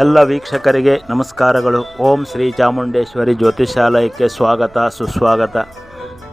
ಎಲ್ಲ ವೀಕ್ಷಕರಿಗೆ ನಮಸ್ಕಾರಗಳು. ಓಂ ಶ್ರೀ ಚಾಮುಂಡೇಶ್ವರಿ ಜ್ಯೋತಿಷಾಲಯಕ್ಕೆ ಸ್ವಾಗತ, ಸುಸ್ವಾಗತ.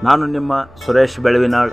ನಾನು ನಿಮ್ಮ ಸುರೇಶ್ ಬೆಳವಿನಾಳ್.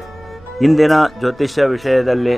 ಇಂದಿನ ಜ್ಯೋತಿಷ್ಯ ವಿಷಯದಲ್ಲಿ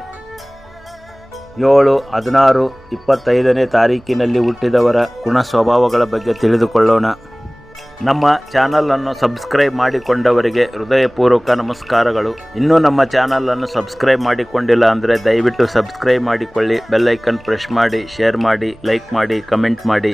ಏಳು ಹದಿನಾರು ಇಪ್ಪತ್ತೈದನೇ ತಾರೀಕಿನಲ್ಲಿ ಹುಟ್ಟಿದವರ ಗುಣ ಸ್ವಭಾವಗಳ ಬಗ್ಗೆ ತಿಳಿದುಕೊಳ್ಳೋಣ. ನಮ್ಮ ಚಾನಲನ್ನು ಸಬ್ಸ್ಕ್ರೈಬ್ ಮಾಡಿಕೊಂಡವರಿಗೆ ಹೃದಯಪೂರ್ವಕ ನಮಸ್ಕಾರಗಳು. ಇನ್ನೂ ನಮ್ಮ ಚಾನಲನ್ನು ಸಬ್ಸ್ಕ್ರೈಬ್ ಮಾಡಿಕೊಂಡಿಲ್ಲ ಅಂದರೆ ದಯವಿಟ್ಟು ಸಬ್ಸ್ಕ್ರೈಬ್ ಮಾಡಿಕೊಳ್ಳಿ ಬೆಲ್ಲೈಕನ್ ಪ್ರೆಸ್ ಮಾಡಿ ಶೇರ್ ಮಾಡಿ ಲೈಕ್ ಮಾಡಿ ಕಮೆಂಟ್ ಮಾಡಿ.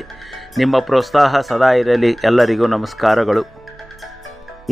ನಿಮ್ಮ ಪ್ರೋತ್ಸಾಹ ಸದಾ ಇರಲಿ. ಎಲ್ಲರಿಗೂ ನಮಸ್ಕಾರಗಳು.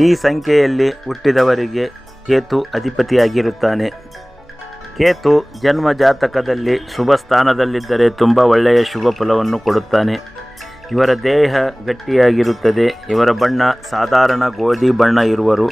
ಈ ಸಂಖ್ಯೆಯಲ್ಲಿ ಹುಟ್ಟಿದವರಿಗೆ ಕೇತು ಅಧಿಪತಿಯಾಗಿರುತ್ತಾನೆ. ಕೇತು ಜನ್ಮ ಜಾತಕದಲ್ಲಿ ಶುಭ ಸ್ಥಾನದಲ್ಲಿದ್ದರೆ ತುಂಬ ಒಳ್ಳೆಯ ಶುಭ ಫಲವನ್ನು ಕೊಡುತ್ತಾನೆ. ಇವರ ದೇಹ ಗಟ್ಟಿಯಾಗಿರುತ್ತದೆ, ಇವರ ಬಣ್ಣ ಸಾಧಾರಣ ಗೋಧಿ ಬಣ್ಣ ಇರುವರು.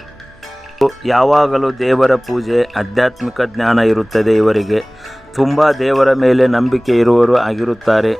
ಯಾವಾಗಲೂ ದೇವರ ಪೂಜೆ, ಆಧ್ಯಾತ್ಮಿಕ ಜ್ಞಾನ ಇರುತ್ತದೆ ಇವರಿಗೆ. ತುಂಬ ದೇವರ ಮೇಲೆ ನಂಬಿಕೆ ಇರುವರು ಆಗಿರುತ್ತಾರೆ.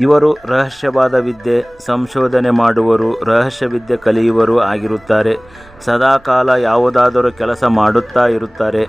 ಇವರು ರಹಸ್ಯವಾದ ವಿದ್ಯೆ, ಸಂಶೋಧನೆ ಮಾಡುವರು, ರಹಸ್ಯ ವಿದ್ಯೆ ಕಲಿಯುವರು ಆಗಿರುತ್ತಾರೆ. ಸದಾಕಾಲ ಯಾವುದಾದರೂ ಕೆಲಸ ಮಾಡುತ್ತಾ ಇರುತ್ತಾರೆ.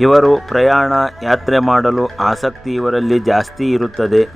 ಇವರು ಪ್ರಯಾಣ, ಯಾತ್ರೆ ಮಾಡಲು ಆಸಕ್ತಿ ಇವರಲ್ಲಿ ಜಾಸ್ತಿ ಇರುತ್ತದೆ.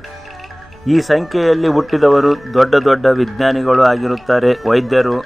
ಈ ಸಂಖ್ಯೆಯಲ್ಲಿ ಹುಟ್ಟಿದವರು ದೊಡ್ಡ ದೊಡ್ಡ ವಿಜ್ಞಾನಿಗಳು ಆಗಿರುತ್ತಾರೆ. ವೈದ್ಯರು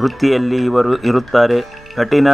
ವೃತ್ತಿಯಲ್ಲಿ ಇವರು ಇರುತ್ತಾರೆ. ಕಠಿಣ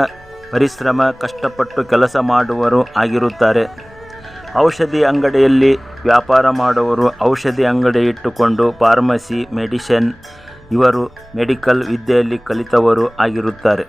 ಪರಿಶ್ರಮ, ಕಷ್ಟಪಟ್ಟು ಕೆಲಸ ಮಾಡುವರು ಆಗಿರುತ್ತಾರೆ. ಔಷಧಿ ಅಂಗಡಿಯಲ್ಲಿ ವ್ಯಾಪಾರ ಮಾಡುವರು ಔಷಧಿ ಅಂಗಡಿ ಇಟ್ಟುಕೊಂಡು ಫಾರ್ಮಸಿ, ಮೆಡಿಷನ್, ಇವರು ಮೆಡಿಕಲ್ ವಿದ್ಯೆಯಲ್ಲಿ ಕಲಿತವರು ಆಗಿರುತ್ತಾರೆ.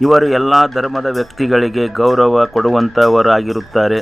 ಇವರು ಎಲ್ಲ ಧರ್ಮದ ವ್ಯಕ್ತಿಗಳಿಗೆ ಗೌರವ ಕೊಡುವಂಥವರಾಗಿರುತ್ತಾರೆ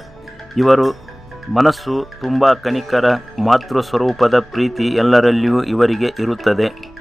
ಇವರು ಮನಸ್ಸು ತುಂಬ ಕಣಿಕರ ಮಾತೃ ಸ್ವರೂಪದ ಪ್ರೀತಿ ಎಲ್ಲರಲ್ಲಿಯೂ ಇವರಿಗೆ ಇರುತ್ತದೆ.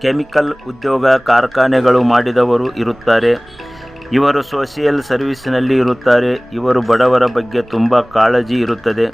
ಕೆಮಿಕಲ್ ಉದ್ಯೋಗ ಕಾರ್ಖಾನೆಗಳು ಮಾಡಿದವರು ಇರುತ್ತಾರೆ. ಇವರು ಸೋಷಿಯಲ್ ಸರ್ವಿಸ್ನಲ್ಲಿ ಇರುತ್ತಾರೆ. ಇವರು ಬಡವರ ಬಗ್ಗೆ ತುಂಬ ಕಾಳಜಿ ಇರುತ್ತದೆ.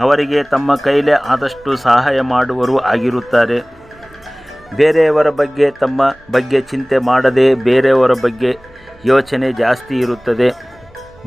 ಅವರಿಗೆ ತಮ್ಮ ಕೈಲೇ ಆದಷ್ಟು ಸಹಾಯ ಮಾಡುವರು ಆಗಿರುತ್ತಾರೆ. ಬೇರೆಯವರ ಬಗ್ಗೆ ತಮ್ಮ ಬಗ್ಗೆ ಚಿಂತೆ ಮಾಡದೆ ಬೇರೆಯವರ ಬಗ್ಗೆ ಯೋಚನೆ ಜಾಸ್ತಿ ಇರುತ್ತದೆ.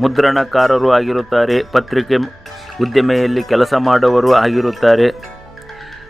ಮುದ್ರಣಕಾರರು ಆಗಿರುತ್ತಾರೆ, ಪತ್ರಿಕೆ ಉದ್ದಿಮೆಯಲ್ಲಿ ಕೆಲಸ ಮಾಡುವವರು ಆಗಿರುತ್ತಾರೆ.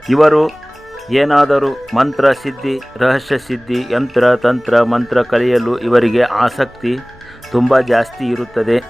ಇವರು ಏನಾದರೂ ಮಂತ್ರ ಸಿದ್ಧಿ, ರಹಸ್ಯ ಸಿದ್ಧಿ, ಯಂತ್ರ, ತಂತ್ರ, ಮಂತ್ರ ಕಲಿಯಲು ಇವರಿಗೆ ಆಸಕ್ತಿ ತುಂಬ ಜಾಸ್ತಿ ಇರುತ್ತದೆ.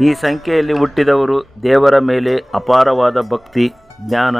ಈ ಸಂಖ್ಯೆಯಲ್ಲಿ ಹುಟ್ಟಿದವರು ದೇವರ ಮೇಲೆ ಅಪಾರವಾದ ಭಕ್ತಿ, ಜ್ಞಾನ,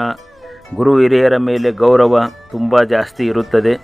ಗುರು ಹಿರಿಯರ ಮೇಲೆ ಗೌರವ ತುಂಬ ಜಾಸ್ತಿ ಇರುತ್ತದೆ.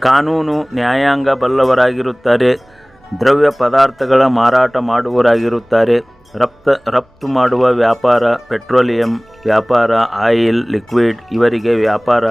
ಕಾನೂನು ನ್ಯಾಯಾಂಗ ಬಲ್ಲವರಾಗಿರುತ್ತಾರೆ. ದ್ರವ್ಯ ಪದಾರ್ಥಗಳ ಮಾರಾಟ ಮಾಡುವರಾಗಿರುತ್ತಾರೆ ರಫ್ತ ರಫ್ತು ಮಾಡುವ ವ್ಯಾಪಾರ, ಪೆಟ್ರೋಲಿಯಂ, ವ್ಯಾಪಾರ, ಆಯಿಲ್, ಲಿಕ್ವಿಡ್ ಇವರಿಗೆ ವ್ಯಾಪಾರ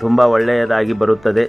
ತುಂಬ ಒಳ್ಳೆಯದಾಗಿ ಬರುತ್ತದೆ.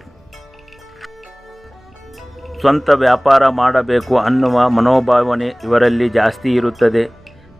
ಸ್ವಂತ ವ್ಯಾಪಾರ ಮಾಡಬೇಕು ಅನ್ನುವ ಮನೋಭಾವನೆ ಇವರಲ್ಲಿ ಜಾಸ್ತಿ ಇರುತ್ತದೆ.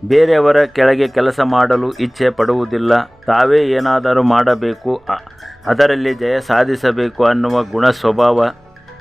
ಬೇರೆಯವರ ಕೆಳಗೆ ಕೆಲಸ ಮಾಡಲು ಇಚ್ಛೆ ಪಡುವುದಿಲ್ಲ. ತಾವೇ ಏನಾದರೂ ಮಾಡಬೇಕು ಅದರಲ್ಲಿ ಜಯ ಸಾಧಿಸಬೇಕು ಅನ್ನುವ ಗುಣ ಸ್ವಭಾವ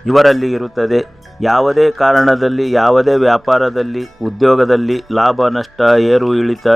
ಇವರಲ್ಲಿ ಇರುತ್ತದೆ. ಯಾವುದೇ ಕಾರಣದಲ್ಲಿ, ಯಾವುದೇ ವ್ಯಾಪಾರದಲ್ಲಿ, ಉದ್ಯೋಗದಲ್ಲಿ ಲಾಭ, ನಷ್ಟ, ಏರು ಇಳಿತ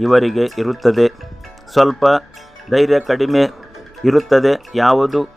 ಇವರಿಗೆ ಇರುತ್ತದೆ. ಸ್ವಲ್ಪ ಧೈರ್ಯ ಕಡಿಮೆ ಇರುತ್ತದೆ. ಯಾವುದು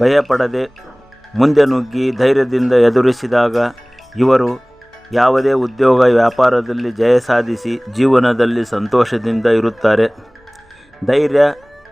ಭಯಪಡದೆ ಮುಂದೆ ನುಗ್ಗಿ ಧೈರ್ಯದಿಂದ ಎದುರಿಸಿದಾಗ ಇವರು ಯಾವುದೇ ಉದ್ಯೋಗ, ವ್ಯಾಪಾರದಲ್ಲಿ ಜಯ ಸಾಧಿಸಿ ಜೀವನದಲ್ಲಿ ಸಂತೋಷದಿಂದ ಇರುತ್ತಾರೆ. ಧೈರ್ಯ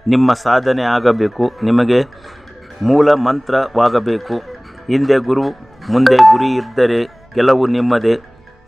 ನಿಮ್ಮ ಸಾಧನೆ ಆಗಬೇಕು. ನಿಮಗೆ ಮೂಲ ಮಂತ್ರವಾಗಬೇಕು. ಹಿಂದೆ ಗುರು, ಮುಂದೆ ಗುರಿ ಇದ್ದರೆ ಗೆಲುವು ನಿಮ್ಮದೇ.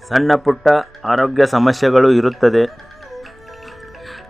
ಸಣ್ಣ ಪುಟ್ಟ ಆರೋಗ್ಯ ಸಮಸ್ಯೆಗಳು ಇರುತ್ತದೆ.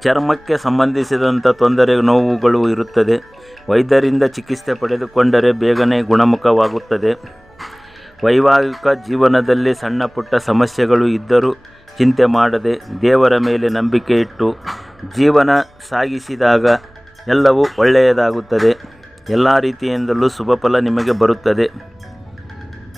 ಚರ್ಮಕ್ಕೆ ಸಂಬಂಧಿಸಿದಂಥ ತೊಂದರೆ, ನೋವುಗಳು ಇರುತ್ತದೆ. ವೈದ್ಯರಿಂದ ಚಿಕಿತ್ಸೆ ಪಡೆದುಕೊಂಡರೆ ಬೇಗನೆ ಗುಣಮುಖವಾಗುತ್ತದೆ. ವೈವಾಹಿಕ ಜೀವನದಲ್ಲಿ ಸಣ್ಣ ಪುಟ್ಟ ಸಮಸ್ಯೆಗಳು ಇದ್ದರೂ ಚಿಂತೆ ಮಾಡದೆ ದೇವರ ಮೇಲೆ ನಂಬಿಕೆ ಇಟ್ಟು ಜೀವನ ಸಾಗಿಸಿದಾಗ ಎಲ್ಲವೂ ಒಳ್ಳೆಯದಾಗುತ್ತದೆ. ಎಲ್ಲ ರೀತಿಯಿಂದಲೂ ಶುಭ ಫಲ ನಿಮಗೆ ಬರುತ್ತದೆ.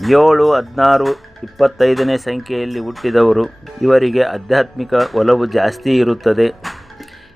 ಏಳು, ಹದಿನಾರು, ಇಪ್ಪತ್ತೈದನೇ ಸಂಖ್ಯೆಯಲ್ಲಿ ಹುಟ್ಟಿದವರು, ಇವರಿಗೆ ಆಧ್ಯಾತ್ಮಿಕ ಒಲವು ಜಾಸ್ತಿ ಇರುತ್ತದೆ.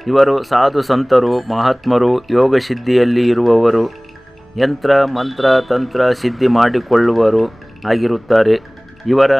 ಇವರು ಸಾಧು ಸಂತರು, ಮಹಾತ್ಮರು, ಯೋಗ ಸಿದ್ಧಿಯಲ್ಲಿ ಇರುವವರು, ಯಂತ್ರ, ಮಂತ್ರ, ತಂತ್ರ ಸಿದ್ಧಿ ಮಾಡಿಕೊಳ್ಳುವರು ಆಗಿರುತ್ತಾರೆ. ಇವರ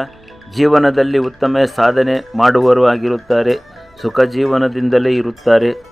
ಜೀವನದಲ್ಲಿ ಉತ್ತಮ ಸಾಧನೆ ಮಾಡುವರು ಆಗಿರುತ್ತಾರೆ, ಸುಖ ಜೀವನದಿಂದಲೇ ಇರುತ್ತಾರೆ.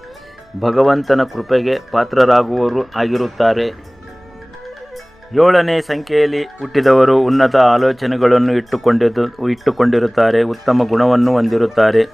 ಭಗವಂತನ ಕೃಪೆಗೆ ಪಾತ್ರರಾಗುವವರು ಆಗಿರುತ್ತಾರೆ. ಏಳನೇ ಸಂಖ್ಯೆಯಲ್ಲಿ ಹುಟ್ಟಿದವರು ಉನ್ನತ ಆಲೋಚನೆಗಳನ್ನು ಇಟ್ಟುಕೊಂಡಿದ್ದು, ಇಟ್ಟುಕೊಂಡಿರುತ್ತಾರೆ, ಉತ್ತಮ ಗುಣವನ್ನು ಹೊಂದಿರುತ್ತಾರೆ.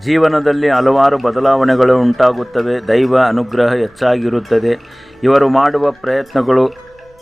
ಜೀವನದಲ್ಲಿ ಹಲವಾರು ಬದಲಾವಣೆಗಳು ಉಂಟಾಗುತ್ತವೆ, ದೈವ ಅನುಗ್ರಹ ಹೆಚ್ಚಾಗಿರುತ್ತದೆ. ಇವರು ಮಾಡುವ ಪ್ರಯತ್ನಗಳು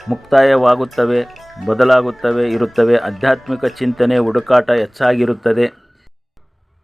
ಮುಕ್ತಾಯವಾಗುತ್ತವೆ, ಬದಲಾಗುತ್ತವೆ, ಇರುತ್ತವೆ. ಆಧ್ಯಾತ್ಮಿಕ ಚಿಂತನೆ ಹುಡುಕಾಟ ಹೆಚ್ಚಾಗಿರುತ್ತದೆ.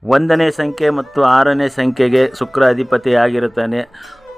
ಒಂದನೇ ಸಂಖ್ಯೆ ಮತ್ತು ಆರನೇ ಸಂಖ್ಯೆಗೆ ಶುಕ್ರ ಅಧಿಪತಿಯಾಗಿರುತ್ತಾನೆ.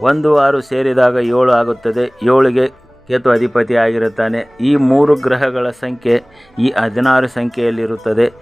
ಒಂದು ಆರು ಸೇರಿದಾಗ ಏಳು ಆಗುತ್ತದೆ. ಏಳಿಗೆ ಕೇತು ಅಧಿಪತಿ ಆಗಿರುತ್ತಾನೆ ಈ ಮೂರು ಗ್ರಹಗಳ ಸಂಖ್ಯೆ ಈ ಹದಿನಾರು ಸಂಖ್ಯೆಯಲ್ಲಿರುತ್ತದೆ.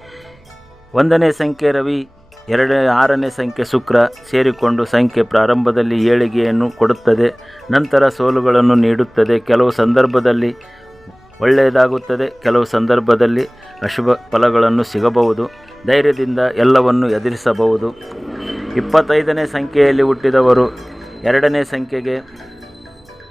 ಒಂದನೇ ಸಂಖ್ಯೆ ರವಿ, ಎರಡನೇ, ಆರನೇ ಸಂಖ್ಯೆ ಶುಕ್ರ ಸೇರಿಕೊಂಡು ಸಂಖ್ಯೆ ಪ್ರಾರಂಭದಲ್ಲಿ ಏಳಿಗೆಯನ್ನು ಕೊಡುತ್ತದೆ. ನಂತರ ಸೋಲುಗಳನ್ನು ನೀಡುತ್ತದೆ. ಕೆಲವು ಸಂದರ್ಭದಲ್ಲಿ ಒಳ್ಳೆಯದಾಗುತ್ತದೆ, ಕೆಲವು ಸಂದರ್ಭದಲ್ಲಿ ಅಶುಭ ಫಲಗಳನ್ನು ಸಿಗಬಹುದು. ಧೈರ್ಯದಿಂದ ಎಲ್ಲವನ್ನು ಎದುರಿಸಬಹುದು. ಇಪ್ಪತ್ತೈದನೇ ಸಂಖ್ಯೆಯಲ್ಲಿ ಹುಟ್ಟಿದವರು ಎರಡನೇ ಸಂಖ್ಯೆಗೆ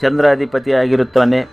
ಚಂದ್ರಾಧಿಪತಿಯಾಗಿರುತ್ತಾನೆ.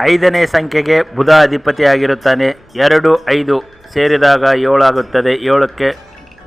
ಐದನೇ ಸಂಖ್ಯೆಗೆ ಬುಧ ಅಧಿಪತಿಯಾಗಿರುತ್ತಾನೆ ಎರಡು, ಐದು ಸೇರಿದಾಗ ಏಳಾಗುತ್ತದೆ. ಏಳಕ್ಕೆ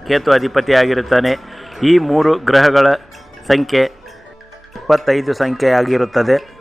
ಕೇತು ಅಧಿಪತಿಯಾಗಿರುತ್ತಾನೆ. ಈ ಮೂರು ಗ್ರಹಗಳ ಸಂಖ್ಯೆ ಇಪ್ಪತ್ತೈದು ಸಂಖ್ಯೆಯಾಗಿರುತ್ತದೆ.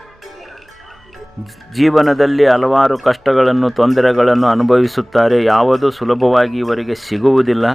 ಜೀವನದಲ್ಲಿ ಹಲವಾರು ಕಷ್ಟಗಳನ್ನು, ತೊಂದರೆಗಳನ್ನು ಅನುಭವಿಸುತ್ತಾರೆ. ಯಾವುದು ಸುಲಭವಾಗಿ ಇವರಿಗೆ ಸಿಗುವುದಿಲ್ಲ.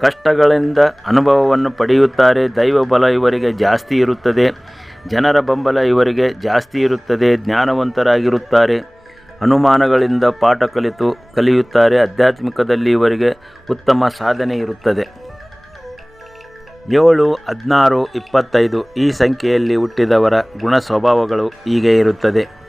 ಕಷ್ಟಗಳಿಂದ ಅನುಭವವನ್ನು ಪಡೆಯುತ್ತಾರೆ. ದೈವ ಬಲ ಇವರಿಗೆ ಜಾಸ್ತಿ ಇರುತ್ತದೆ. ಜನರ ಬೆಂಬಲ ಇವರಿಗೆ ಜಾಸ್ತಿ ಇರುತ್ತದೆ. ಜ್ಞಾನವಂತರಾಗಿರುತ್ತಾರೆ. ಅನುಮಾನಗಳಿಂದ ಪಾಠ ಕಲಿತು, ಕಲಿಯುತ್ತಾರೆ. ಆಧ್ಯಾತ್ಮಿಕದಲ್ಲಿ ಇವರಿಗೆ ಉತ್ತಮ ಸಾಧನೆ ಇರುತ್ತದೆ. ಏಳು, ಹದಿನಾರು, ಇಪ್ಪತ್ತೈದು ಈ ಸಂಖ್ಯೆಯಲ್ಲಿ ಹುಟ್ಟಿದವರ ಗುಣ ಸ್ವಭಾವಗಳು ಹೀಗೆ ಇರುತ್ತದೆ.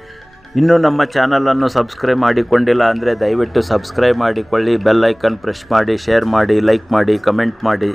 ಇನ್ನೂ ನಮ್ಮ ಚಾನಲನ್ನು ಸಬ್ಸ್ಕ್ರೈಬ್ ಮಾಡಿಕೊಂಡಿಲ್ಲ ಅಂದರೆ ದಯವಿಟ್ಟು ಸಬ್ಸ್ಕ್ರೈಬ್ ಮಾಡಿಕೊಳ್ಳಿ ಬೆಲ್ ಐಕನ್ ಪ್ರೆಸ್ ಮಾಡಿ ಶೇರ್ ಮಾಡಿ ಲೈಕ್ ಮಾಡಿ ಕಮೆಂಟ್ ಮಾಡಿ.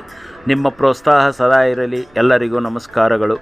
ನಿಮ್ಮ ಪ್ರೋತ್ಸಾಹ ಸದಾ ಇರಲಿ. ಎಲ್ಲರಿಗೂ ನಮಸ್ಕಾರಗಳು.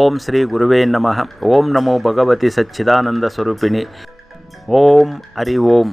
ಓಂ ಶ್ರೀ ಗುರುವೇ ನಮಃ. ಓಂ ನಮೋ ಭಗವತಿ ಸಚ್ಚಿದಾನಂದ ಸ್ವರೂಪಿಣಿ. ಓಂ ಹರಿ ಓಂ.